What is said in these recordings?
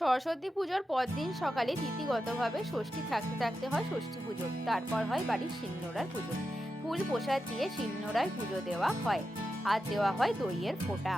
সরস্বতী পুজোর পরদিন সকালে রীতিগতভাবে ষষ্ঠী থাকতে থাকতে হয় ষষ্ঠী পুজো। তারপর হয় বাড়ির শিলনোড়ার পুজো। ফুল প্রসাদ দিয়ে শিলনোড়ায় পুজো দেওয়া হয় আর দেওয়া হয় দইয়ের ফোঁটা।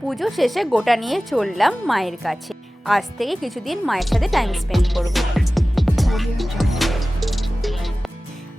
পুজো শেষে গোটা নিয়ে চললাম মায়ের কাছে। আজ থেকে কিছুদিন মায়ের সাথে টাইম স্পেন্ড করব।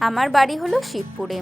আমার বাড়ি হলো শিবপুরে।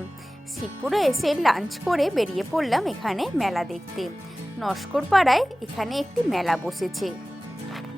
শিবপুরে এসে লাঞ্চ করে বেরিয়ে পড়লাম এখানে মেলা দেখতে। নস্কর পাড়ায় এখানে একটি মেলা বসেছে।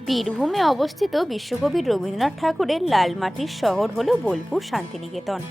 বীরভূমে অবস্থিত বিশ্বকবি রবীন্দ্রনাথ ঠাকুরের লাল মাটির শহর হল বোলপুর শান্তিনিকেতন।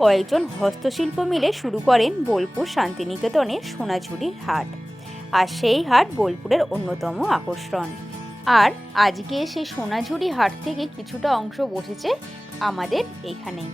কয়েকজন হস্তশিল্প মিলে শুরু করেন বোলপুর শান্তিনিকেতনের সোনাঝুরির হাট। আর সেই হাট বোলপুরের অন্যতম আকর্ষণ। আর আজকে সেই সোনাঝুরি হাট থেকে কিছুটা অংশ বসেছে আমাদের এখানে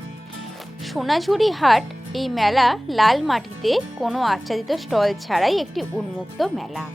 সোনাঝুরি হাট, এই মেলা লাল মাটিতে কোনো আচ্ছাদিত স্টল ছাড়াই একটি উন্মুক্ত মেলা।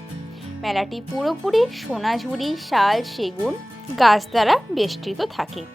মেলাটি পুরোপুরি সোনাঝুরি, শাল, সেগুন, গাছ দ্বারা বেষ্টিত থাকে।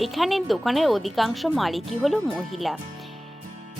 এখানে দোকানের অধিকাংশ মালিকই হলো মহিলা।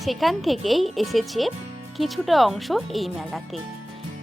সেখান থেকেই এসেছে কিছুটা অংশ এই মেলাতে।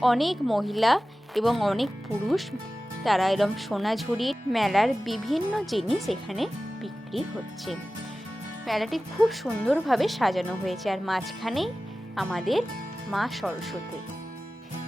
অনেক মহিলা এবং অনেক পুরুষ তারা এরম সোনাঝুরির মেলার বিভিন্ন জিনিস এখানে বিক্রি হচ্ছে। মেলাটি খুব সুন্দরভাবে সাজানো হয়েছে। আর মাঝখানেই আমাদের মা সরস্বতী।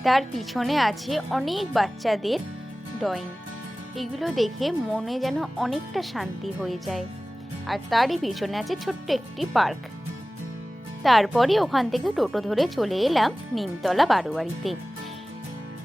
তার পিছনে আছে অনেক বাচ্চাদের ড্রয়িং। এগুলো দেখে মনে যেন অনেকটা শান্তি হয়ে যায়। আর তারই পিছনে আছে ছোট্ট একটি পার্ক। তারপরে ওখান থেকে টোটো ধরে চলে এলাম নিমতলা বারোয়ারিতে।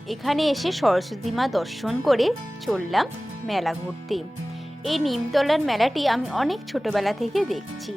এখানে এসে সরস্বতী মা দর্শন করে চললাম মেলা ঘুরতে। এই নিমতলার মেলাটি আমি অনেক ছোটবেলা থেকে দেখছি।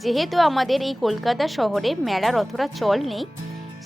যেহেতু আমাদের এই কলকাতা শহরে মেলার অতটা চল নেই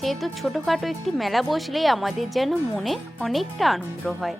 সেহেতু ছোটোখাটো একটি মেলা বসলেই আমাদের যেন মনে অনেকটা আনন্দ হয়।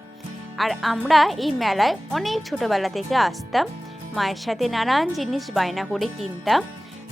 আর আমরা এই মেলায় অনেক ছোটোবেলা থেকে আসতাম, মায়ের সাথে নানান জিনিস বায়না করে কিনতাম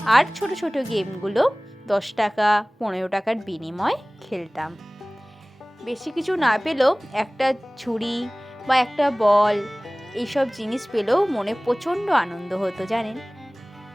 আর ছোট ছোট গেমগুলো দশ টাকা, পনেরো টাকার বিনিময় খেলতাম। বেশি কিছু না পেলেও একটা ছুরি বা একটা বল এইসব জিনিস পেলেও মনে প্রচণ্ড আনন্দ হতো, জানেন?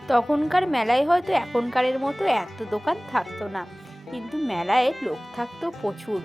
তখনকার মেলায় হয়তো এখনকারের মতো এত দোকান থাকতো না। কিন্তু মেলায় লোক থাকতো প্রচুর।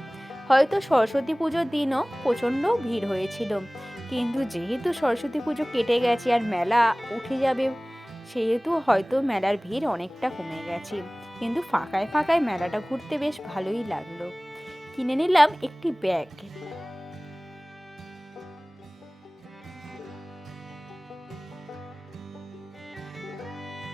হয়তো সরস্বতী পুজোর দিনও প্রচণ্ড ভিড় হয়েছিল। কিন্তু যেহেতু সরস্বতী পুজো কেটে গেছে আর মেলা উঠে যাবে, সেহেতু হয়তো মেলার ভিড় অনেকটা কমে গেছে। কিন্তু ফাঁকায় ফাঁকায় মেলাটা ঘুরতে বেশ ভালোই লাগল। কিনে নিলাম একটি ব্যাগ।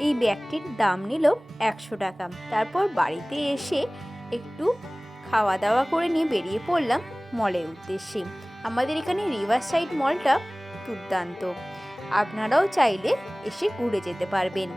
এই ব্যাগটির দাম নিল একশো টাকা। তারপর বাড়িতে এসে একটু খাওয়া দাওয়া করে নিয়ে বেরিয়ে পড়লাম মলের উদ্দেশ্যে। আমাদের এখানে রিভার সাইড মলটা দুর্দান্ত। আপনারাও চাইলে এসে ঘুরে যেতে পারবেন।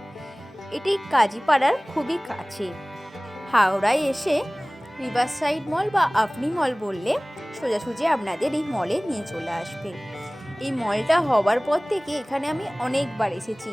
এটি কাজীপাড়ার খুবই কাছে। হাওড়ায় এসে রিভার সাইড মল বা আপনি মল বললে সোজাসুজি আপনাদের এই মলে নিয়ে চলে আসবে। এই মলটা হওয়ার পর থেকে এখানে আমি অনেকবার এসেছি।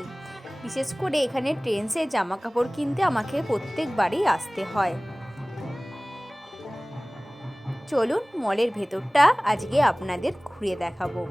বিশেষ করে এখানে ট্রেন্সে জামা কাপড় কিনতে আমাকে প্রত্যেকবারই আসতে হয়। চলুন মলের ভেতরটা আজকে আপনাদের ঘুরে দেখাবো।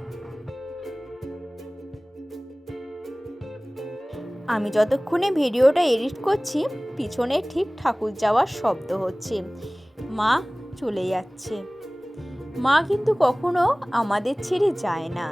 আমি যতক্ষণে ভিডিওটা এডিট করছি, পিছনে ঠিক ঠাকুর যাওয়ার শব্দ হচ্ছে। মা চলে যাচ্ছে। মা কিন্তু কখনো আমাদের ছেড়ে যায় না।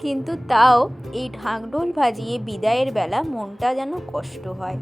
কিন্তু তাও এই ঢাকঢোল ভাজিয়ে বিদায়ের বেলা মনটা যেন কষ্ট হয়।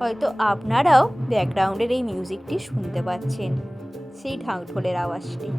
হয়তো আপনারাও ব্যাকগ্রাউন্ডের এই মিউজিকটি শুনতে পাচ্ছেন, সেই ঢাকঢোলের আওয়াজটি।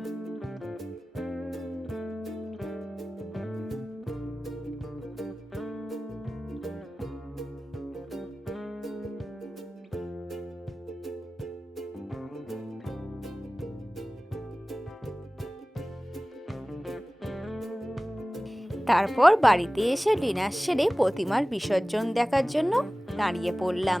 তারপর বাড়িতে এসে ডিনার সেরে প্রতিমার বিসর্জন দেখার জন্য দাঁড়িয়ে পড়লাম।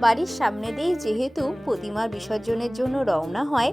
বাড়ির সামনে দিয়ে যেহেতু প্রতিমার বিসর্জনের জন্য রওনা হয়,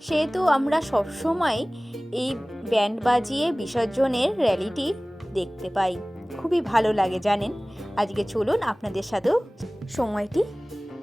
সেহেতু আমরা সবসময় এই ব্যান্ড বাজিয়ে বিসর্জনের র্যালিটি দেখতে পাই। খুবই ভালো লাগে, জানেন? আজকে চলুন আপনাদের সাথেও সময়টি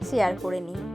শেয়ার করে নিই।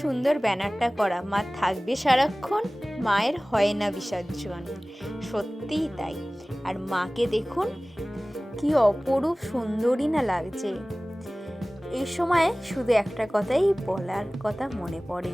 সুন্দর ব্যানারটা করা। মা থাকবে সারাক্ষণ, মায়ের হয় না বিসর্জন। সত্যিই তাই। আর মাকে দেখুন, কি অপরূপ সুন্দরী না লাগছে। এই সময়ে শুধু একটা কথাই বলার কথা মনে পড়ে।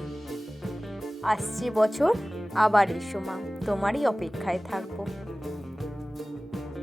আসছে বছর, আবার এসো মা, তোমারই অপেক্ষায় থাকব।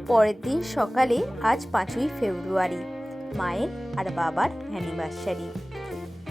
পরের দিন সকালে, আজ পাঁচই ফেব্রুয়ারি, মায়ের আর বাবার অ্যানিভার্সারি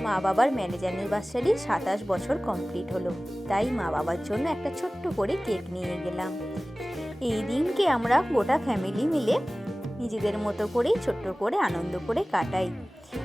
মা বাবার ম্যারেজ অ্যানিভার্সারি সাতাশ বছর কমপ্লিট হলো। তাই মা বাবার জন্য একটা ছোট্ট করে কেক নিয়ে গেলাম। এই দিনকে আমরা গোটা ফ্যামিলি মিলে নিজেদের মতো করেই ছোট্ট করে আনন্দ করে কাটাই।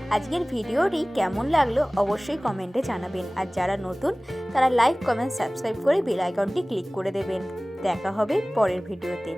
আজকের ভিডিওটি কেমন লাগল অবশ্যই কমেন্টে জানাবেন। আর যারা নতুন, তারা লাইক, কমেন্ট, সাবস্ক্রাইব করে বেল আইকনটি ক্লিক করে দেবেন। দেখা হবে পরের ভিডিওতে।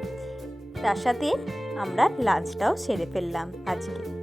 তার সাথে আমরা লাঞ্চটাও সেরে ফেললাম আজকে।